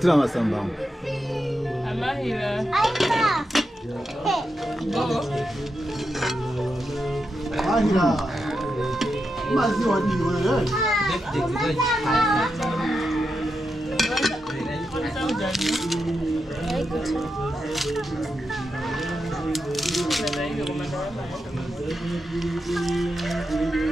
tuna masambamba Amahira. Go. ahira maziwa ni wewe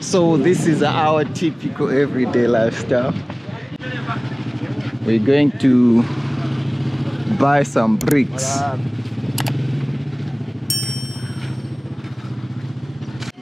So this is our typical everyday lifestyle. We're going to buy some bricks.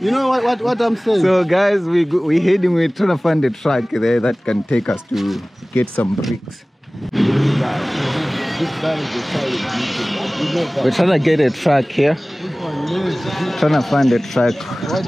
you know what, what, what i'm saying So guys, we go, we heading. We're trying to find a truck there that can take us to get some bricks. We're trying to get a truck here. Trying to find a truck. what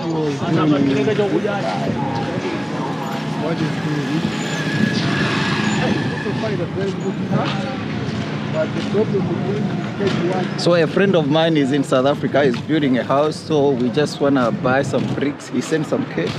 a So a friend of mine is in South Africa. He's building a house. So we just wanna buy some bricks. He sent some cash,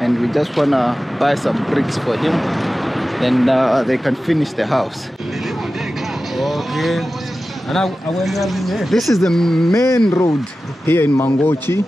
and we just wanna buy some bricks for him. Then uh, they can finish the house. okay and I, I went there This is the main road here in Mangochi.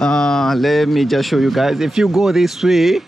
Uh, let me just show you guys. If you go this way,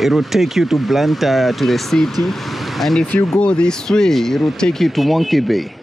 it will take you to Blantyre to the city. And if you go this way, it will take you to Monkey Bay.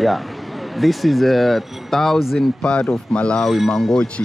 Yeah. This is a thousand part of Malawi, Mangochi.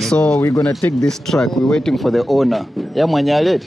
So we're gonna take this truck. We're waiting for the owner. Yeah, Mwanyalet.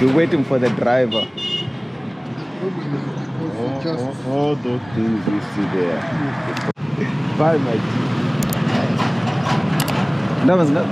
We're waiting for the driver. just all those things you see there. Buy my tea. Was not.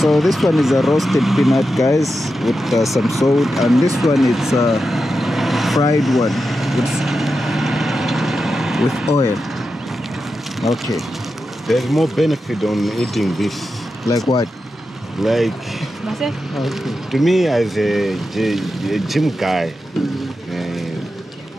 So this one is a roasted peanut, guys, with uh, some salt, and this one is a fried one with with oil. Okay, There's more benefit on eating this. like what? Like to me as a, a gym guy, uh,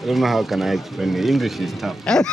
I don't know how can I explain it. English is tough.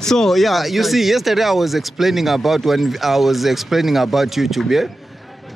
So yeah, you see, yesterday I was explaining about when I was explaining about YouTube. Yeah,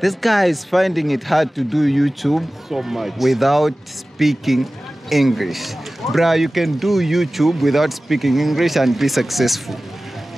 this guy is finding it hard to do YouTube So much. without speaking English. Bruh, you can do YouTube without speaking English and be successful.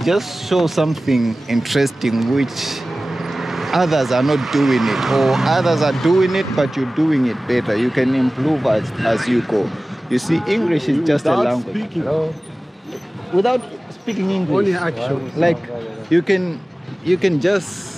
Just show something interesting which others are not doing it, or others are doing it but you're doing it better. You can improve as, as you go. You see, English is just a Without language. speaking. Without speaking English. only action Like you can you can just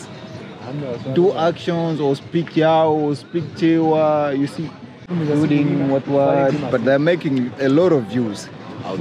do actions or speak Yao or speak Chewa, you see building what what but they're making a lot of views. I'll,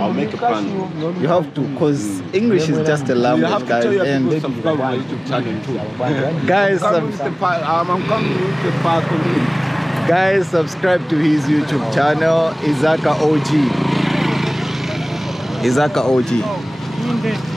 I'll make a plan. You have to cause English is just a You language have guys and subscribe to my YouTube channel too. guys I'm coming with the pa- I'm coming with the park guys subscribe to his YouTube channel Izaka OG. Izaka OG.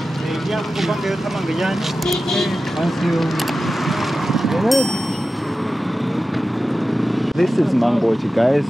This is Mangochi, guys.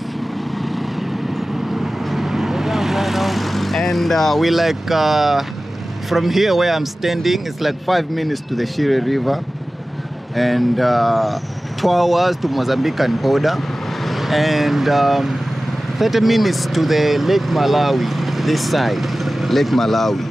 And uh, we like uh, from here where I'm standing, it's like five minutes to the Shire River and uh, two hours to Mozambican border and um, 30 minutes to the Lake Malawi, this side, Lake Malawi.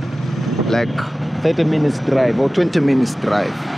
Like 30 minutes drive or 20 minutes drive.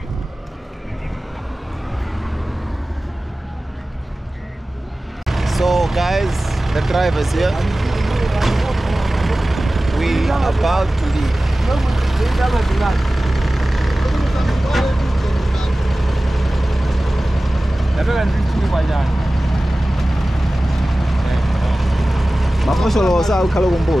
usah kalau kumpul.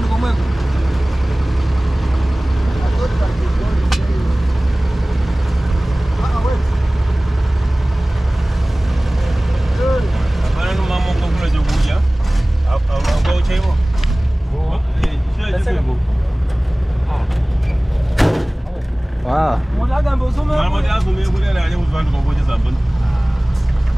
kalau kumpul.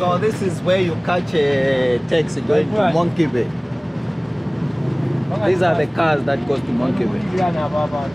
So this is where you catch a taxi going to Monkey Bay. These are the cars that goes to Monkey Bay. Kuingiliana hapa hapa.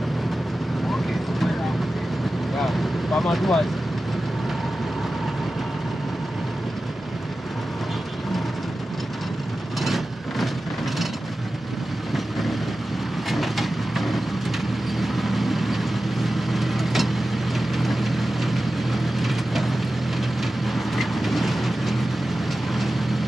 Yeah, Kama tours.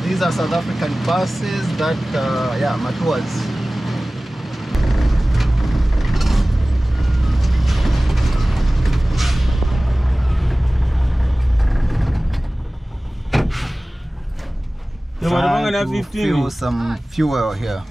These are South African buses that, uh, yeah, Matuas. to fill some fuel here.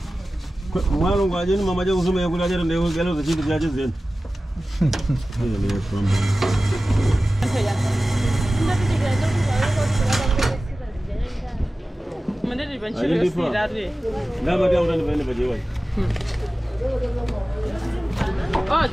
Oh,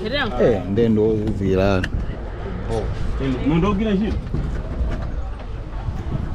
ndendo zilala. Oh. Mundo gina aqui.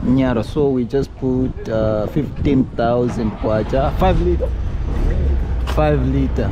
Nyara, so we just put uh, 15,000 kwacha, 5 liter. 5 liter.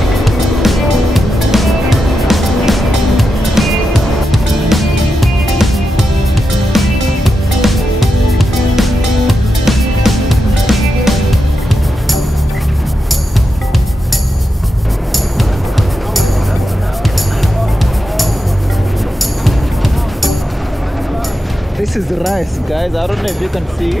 Guys. I don't know if you can see.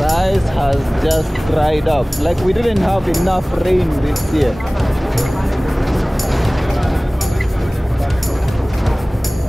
Rice has just dried up. Like we didn't have enough rain this year.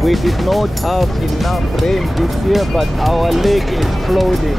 We did not have enough rain this year, but our lake is flooding.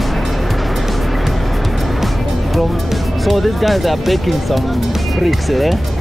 From so these guys are baking some bricks, eh?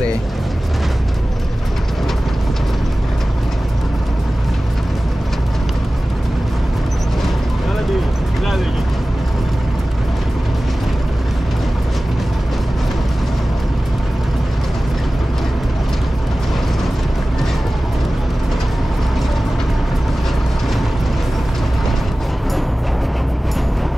estaré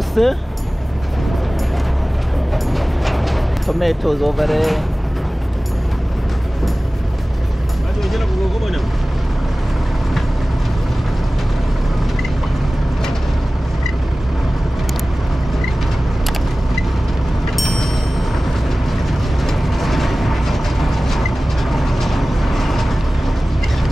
just uh, tomatoes over there.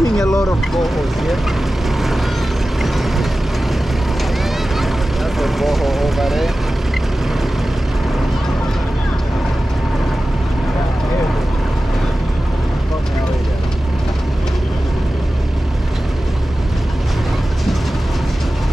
seeing a lot of bohos here. That's a borehole over there.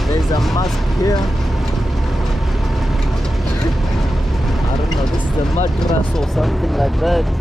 There's a mask here. I don't know, this is a madras or something like that.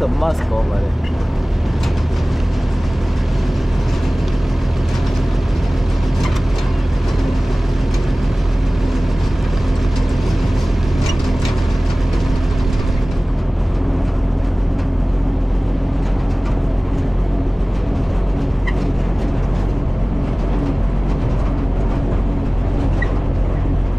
It's a must go, buddy.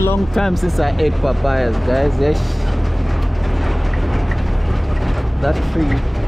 long time since I ate papayas, guys. Yes. That tree.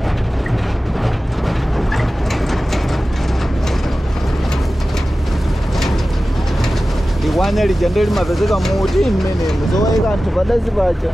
ndiwane lija ndelimapezeka muti mmenemo My padazipatya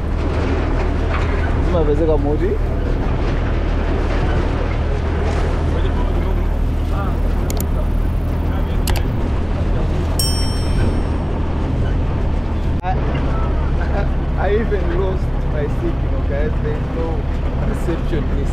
zimapezeka moody.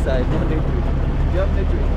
Side, no network. Do you have network?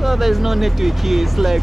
No, there's no network here. It's like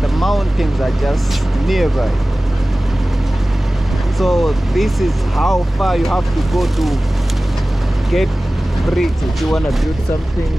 the mountains are just nearby. So this is how far you have to go to get bricks if you want to build something.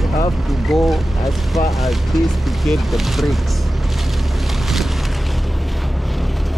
You have to go as far as this to get the bricks.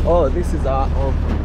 Oh, this is our offer.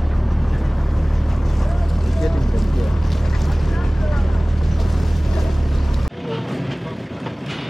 We're getting them here.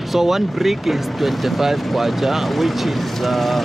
So one brick is 25 kwacha, which is uh,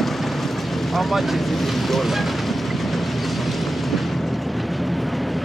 how much is it in dollar?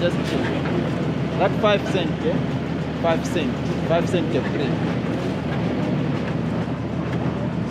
Just check. That five cent, yeah? Five cent. Five cent a brick.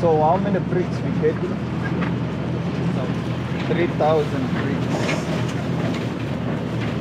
So how many bricks we get? 3,000 bricks.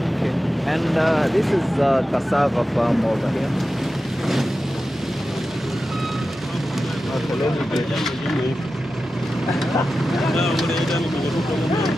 Okay. And uh, this is uh, cassava farm over here.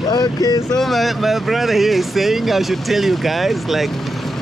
Okay, so my, my brother here is saying I should tell you guys like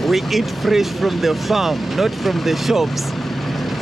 we eat fresh from the farm, not from the shops.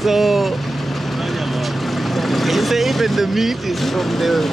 So say even the meat is from the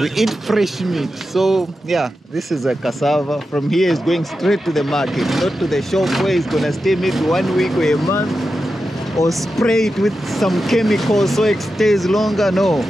we eat fresh meat. So yeah, this is a cassava. From here it's going straight to the market, not to the shop where it's gonna stay maybe one week or a month or spray it with some chemicals so it stays longer. No,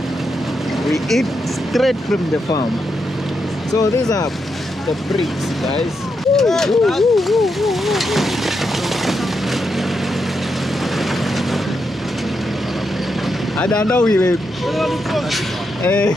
we eat straight from the farm. So these are the bricks, guys. I don't know we Eh.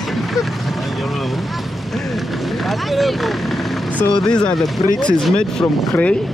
So these are the bricks is made from clay.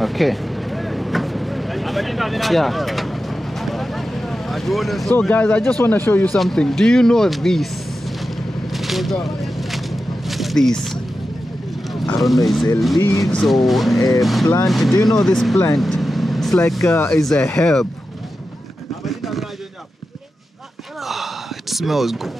Okay. Yeah. So guys, I just want to show you something. Do you know this? This. I don't know, is it leaves or a plant. Do you know this plant? It's like uh, it's a herb. It smells good.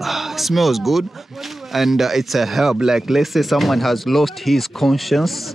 It smells good, and uh, it's a herb. Like let's say someone has lost his conscience.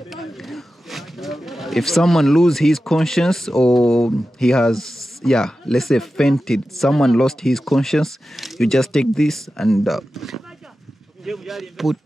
If someone lose his conscience or he has, yeah, let's say fainted, someone lost his conscience, you just take this and uh, put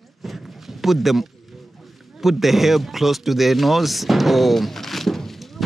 put them put the herb close to their nose or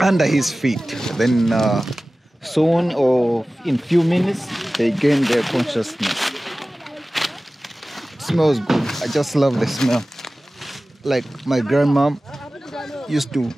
under his feet then uh, soon or in few minutes they gain their consciousness smells good i just love the smell like my grandma used to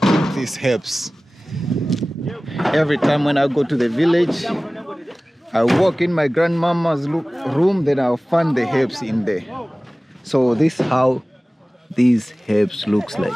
put these herbs every time when i go to the village i walk in my grandmama's room then i'll find the herbs in there so this how these herbs looks like.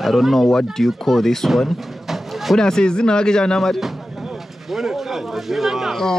I don't know what do you call this one. Kuna say zina lake jana mari? Uh,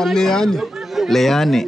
Leani. Leane.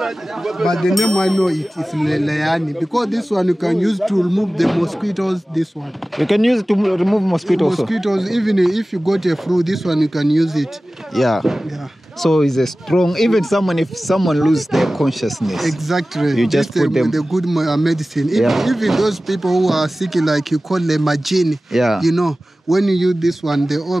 But the name I know it is Le- Leani because this one you can use to remove the mosquitoes. This one. You can use to remove mosquitoes. also. Mosquitoes, even if you got a flu, this one you can use it. Yeah. Yeah, So it's a strong. Even someone, if someone lose their consciousness, exactly. You just This put the, them- the good uh, medicine. Even, Yeah. even those people who are sick, like you call them magini. Yeah. You know, when you use this one, the all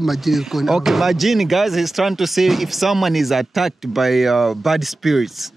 magini is going. Okay, imagine, guys, he's trying to say if someone is attacked by uh, bad spirits,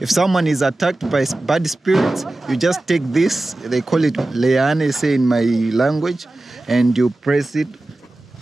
if someone is attacked by bad spirits, you just take this, they call it leane, say in my language, and you press it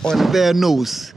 on their nose.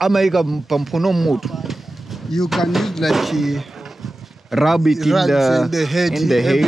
Ama ika pampuno mutu. You can use like Rub it in the, in the head, in the head.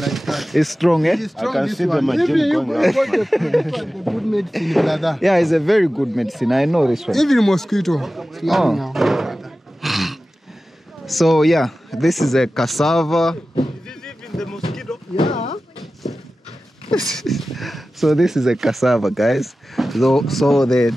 like that. It's strong, eh? It's strong, can see the one. magician Even you going got the, this one, the good medicine, brother. Yeah, it's a very good medicine. I know this one. Even mosquito. Oh. now. So yeah, this is a cassava. Yeah. so this is a cassava, guys. So so the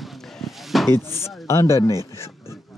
it's underneath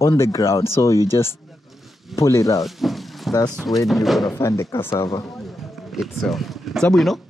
on the ground. So you just pull it out. That's when you're gonna find the cassava itself. Sabu, you know?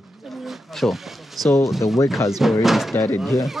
Sure. So the work has already started here.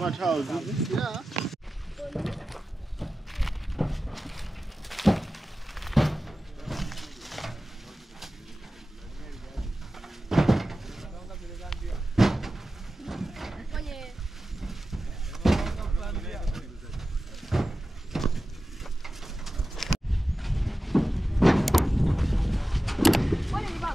mud house, isn't it? Yeah.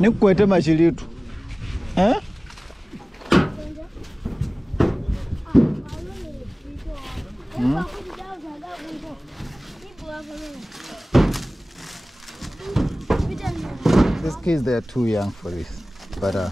Nikwete Kids, they are too young for this. But uh,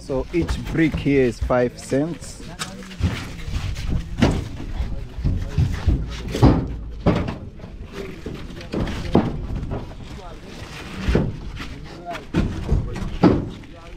so each brick here is five cents.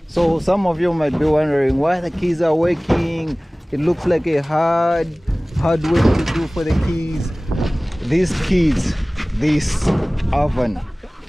So some of you might be wondering why the keys are working. It looks like a hard, hard work to do for the keys. These kids, this oven,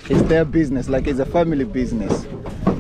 it's their business, like it's a family business.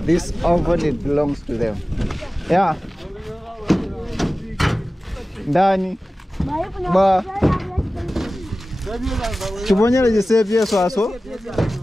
This oven, it belongs to them. Yeah. Ndani. Ba. Chibonyele jisepye swaso.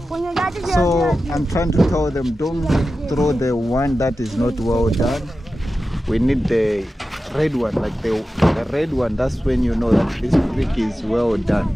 So I'm trying to tell them don't throw the one that is not well done. We need the red one, like the, the red one. That's when you know that this brick is well done.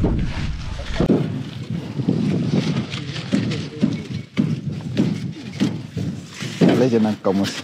Leje na kamusi.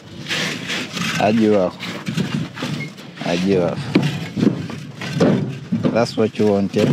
Wako. Aje. That's what you want, yeah?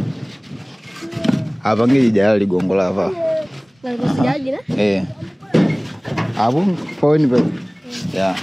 Abangi jaya ligongo lava. Eh. Abun phone ba? Yeah.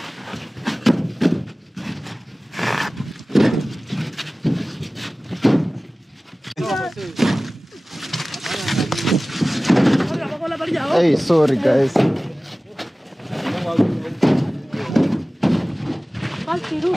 Hey, sorry guys.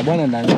Bwana ndani.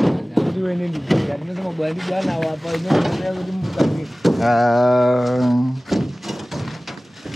Ndiwe nini? Nimesema bwana jana hapa inaweza kuti mbukangi. Ah,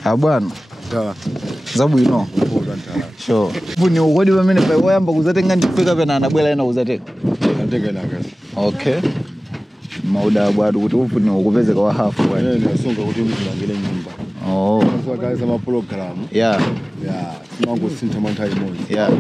ah bwana Sawa. zabwino ukodi pamene payamba kuzatenga ndikufika pena anabwera ena kuzatenga okay. Mauda abwatu kuti ufuna ukupezeka wa hafu bwanasunga kuti mkulangire nyumba. Oh. kaza mapulogalamu ya yeah. yeah. simangosintha mantha imodzi ya yeah.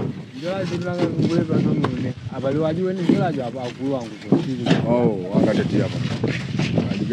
abalwaliwe nivelajo apaakulu wangu. Oh, angatetiapa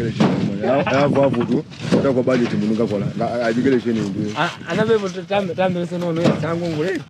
hapa. Ajigele chini mmoja. Hapo hapo tu. Ndio kwa budget mununga kola. Na ajigele chini ndio. Anabepo tambe tambe sono no changu ngule.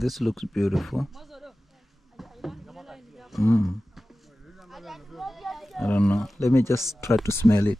this looks beautiful mm. I don't know let me just try to smell it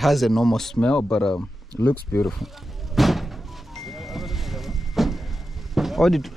has a normal smell, but um, it looks beautiful. Oh, did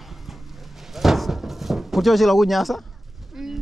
kuchochela kunyasa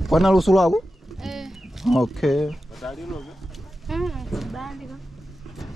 kwana lusu lwako okay.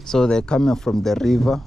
So they're coming from the river.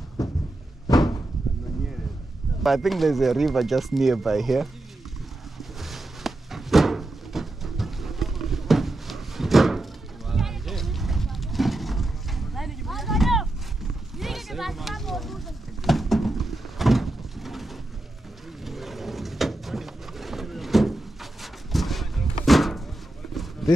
I think there's a river just nearby here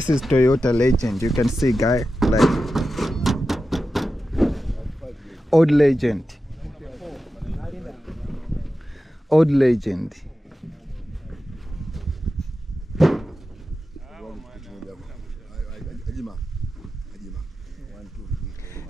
this is toyota legend you can see guy like old legend old legend.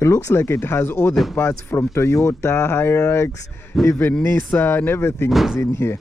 It looks like it has all the parts from Toyota, Hilux, even Nissan, everything is in here.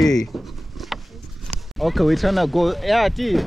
Okay. Okay, we're trying to go. Yeah, T.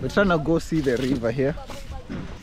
We're trying to go see the river here.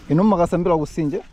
You know Makasambila Kusinje?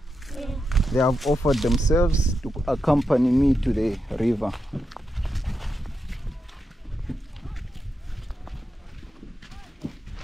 They have offered themselves to accompany me to the river.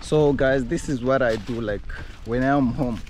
So guys, this is what I do like when I'm home.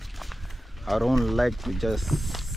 I don't like to just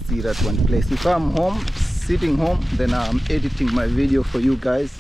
sit at one place. If I'm home, sitting home, then I'm editing my video for you guys.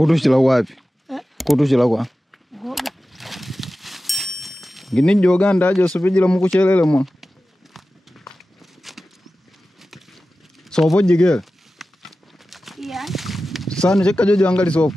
kutushila wapi? Kutushila kwa? Ngini joganda aja usipijila mukuchelele mwa? Sofo jigele yeah. sana chekajo jangali sovo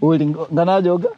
uli nganajoga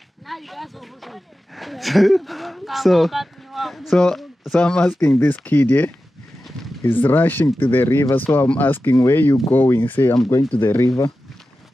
so so so i'm asking this kid yeah He's rushing to the river, so I'm asking where you going? Say I'm going to the river.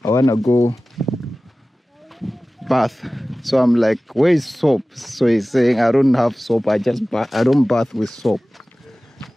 I wanna go bath. So I'm like, where is soap? So he's saying I don't have soap. I just. I don't bath with soap.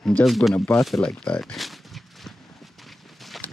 I'm just gonna bath like that.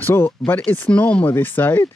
So, but it's normal this side.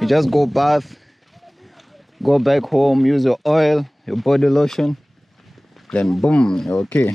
You just go bath, go back home, use your oil, your body lotion, then boom, okay.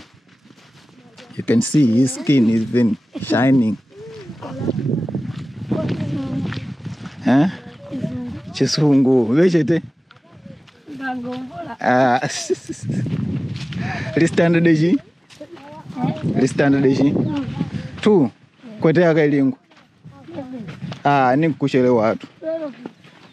You can see his skin is been shining. Huh? Chisungu? Ngangombola. Ah, listanda deji? Listanda deji? Tu, kwete yakailingu. Ah, nikushele watu.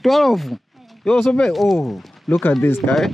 12. Yo, so big. Oh, look at this guy.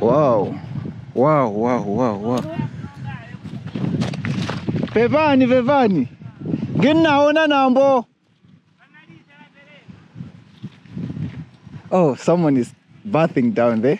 Wow. Wow, wow, wow, wow. Pevani, pevani. Nginaona nambo. Oh, someone is bathing down there.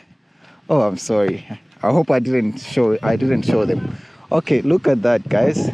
Oh, I'm sorry. I hope I didn't show I didn't show them. Okay, look at that, guys.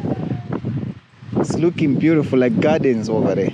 It's looking beautiful like gardens over there.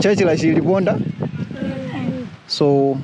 Church la Shilibonda. So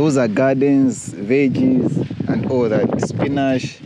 those are gardens, veggies, and all that spinach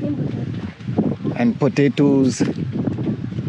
and potatoes.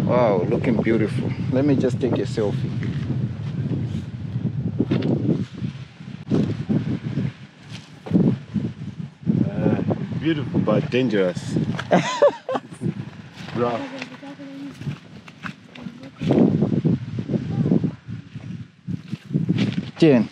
Wow, looking beautiful. Let me just take a selfie. Uh, beautiful but dangerous. Jen,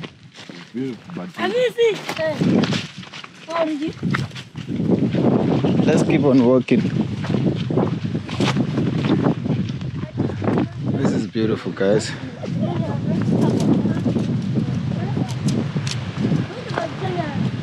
Let's keep on walking. This is beautiful, guys.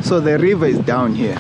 So the river is down here.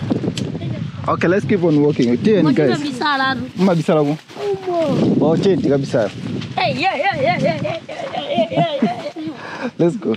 Okay, let's keep on walking. Okay, guys. Yeah, yeah, yeah, yeah, yeah, yeah, yeah. Let's go.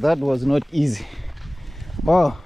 That was not easy. Wow.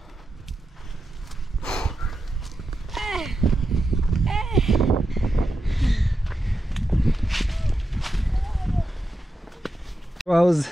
I was,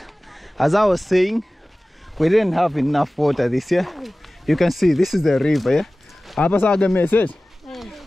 as I was saying, we didn't have enough water this year. You can see this is the river, yeah? Message,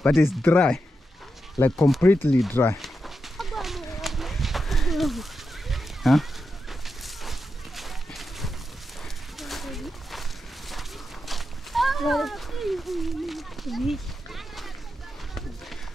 but it's dry, like completely dry. Huh?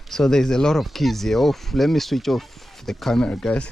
So there's a lot of keys here. Off. Let me switch off the camera, guys.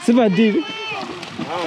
Sibadili oh,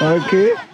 okay.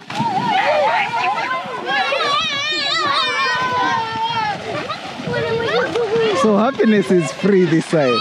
So happiness is free this side.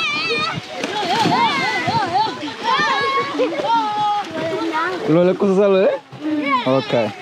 Eh? Okay.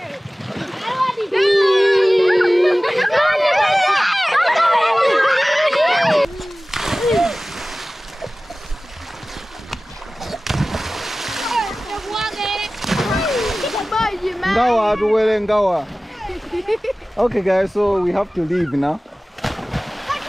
Okay guys, so we have to leave now.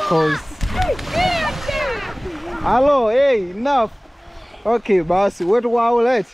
Cause Hello, hey, enough. Okay, basi wetu waulet.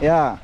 Yeah.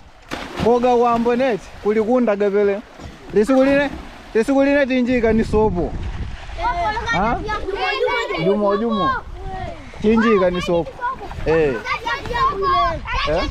Koga wambonet kulikunda gavele. Lisikuline lisikuline tinjika ni sopo. Ha? Jumo jumo. Tinjika ni sopo. Eh. Eh?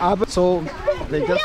Apa- So they just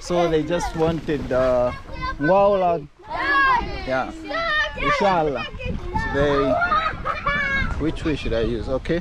so they just wanted uh Ngwawla. Yeah. Inshallah. They which way should I use? Okay.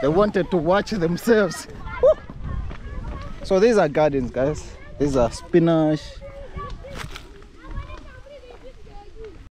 They wanted to watch themselves. Woo! So these are gardens, guys. These are spinach.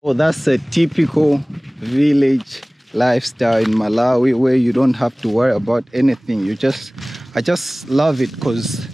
Oh, that's a typical village lifestyle in Malawi where you don't have to worry about anything. You just, I just love it because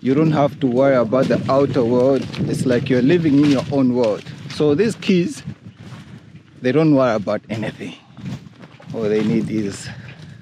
you don't have to worry about the outer world. It's like you're living in your own world. So these kids, they don't worry about anything. All they need is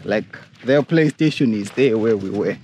like their PlayStation is there where we were.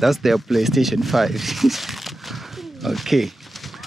That's their PlayStation 5. okay,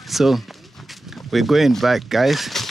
so we're going back, guys.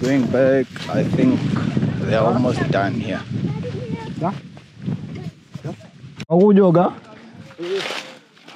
Going back. I think they're almost done here. Akujoga?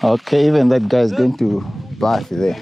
Okay, even that guy is going to bath there.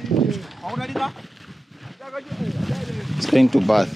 He's going to bath.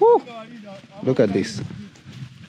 Woo! Look at this.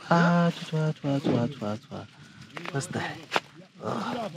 Ah. What's that? Oh.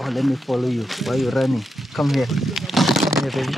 oh, let me follow you. Why are you running? Come here. Come here, baby.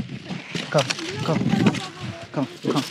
Come, come, come, come.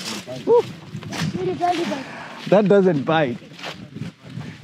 That doesn't bite.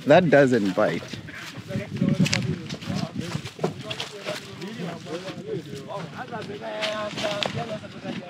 That doesn't bite.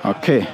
Okay.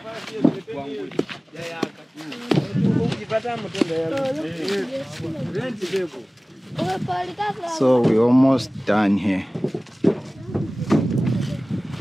So we're almost done here.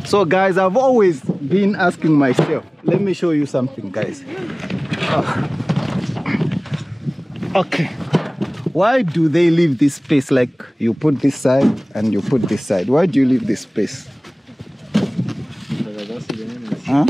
So guys, I've always been asking myself, let me show you something guys. Ah. Okay. Why do they leave this space like you put this side and you put this side? Why do you leave this space? Huh?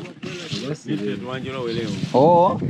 Oh,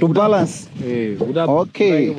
to balance. Okay.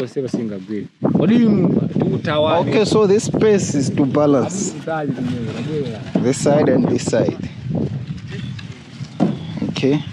Okay, so this space is to balance this side and this side. Okay.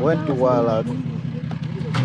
Went to Wala.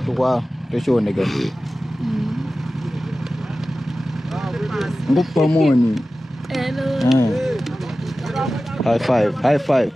To Wala. To show nigga. Ngupa moni. Eh. High five. High five.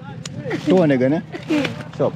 To nigga ne? Stop.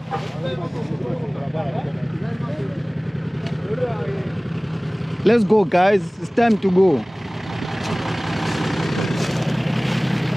Let's go guys. It's time to go.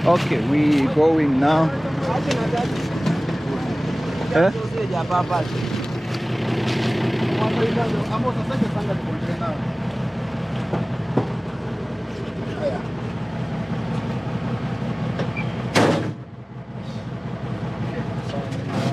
Okay, we going now. Eh?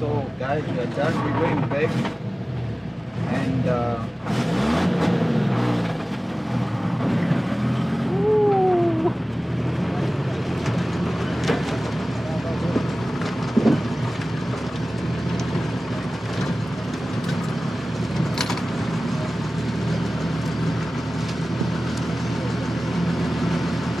So guys, we are done. We're going back, and uh,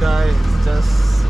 guy is just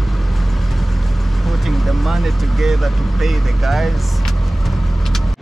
putting the money together to pay the guys.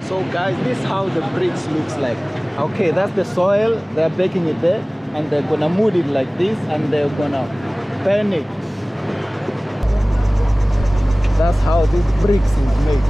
So guys, this is how the bricks looks like. Okay, that's the soil. They're baking it there and they're gonna mold it like this and they're gonna pan it. That's how this bricks is made.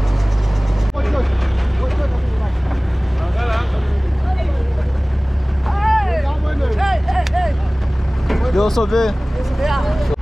hey, hey, hey. Yo, sauvé.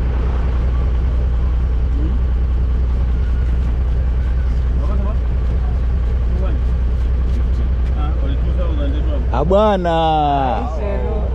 Abwana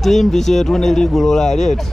timbi chetu ni ligulu la letu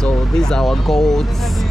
so these are our goats.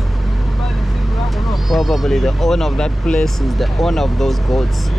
Probably the owner of that place is the owner of those goats.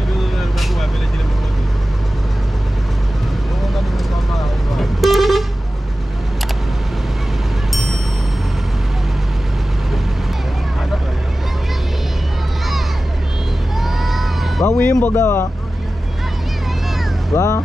Wawimbo gawa wa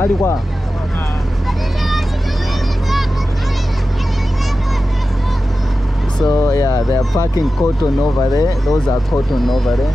alikuwa So yeah, they are packing cotton over there. Those are cotton over there.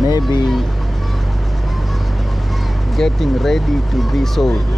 Maybe getting ready to be sold.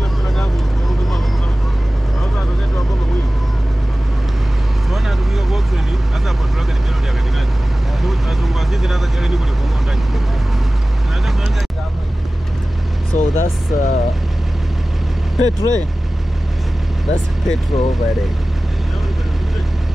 So that's uh, petrol. That's petrol over there.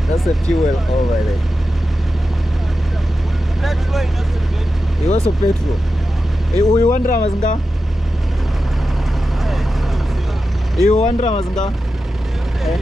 That's a fuel over there. It was a petrol. Eh, Uyu wandira mazinga? Iwe wandira mazinga? Eh?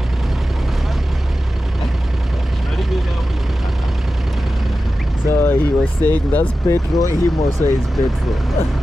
So he was saying that's petrol, him also is petrol.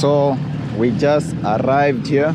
So we just arrived here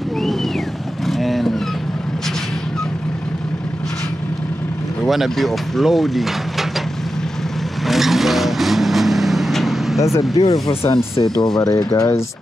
and we want to be offloading. And uh, that's a beautiful sunset over there, guys.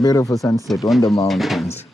Beautiful sunset on the mountains.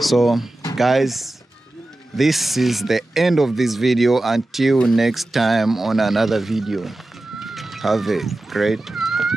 So, guys, this is the end of this video. Until next time on another video. Have a great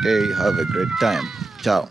day. Have a great time. Ciao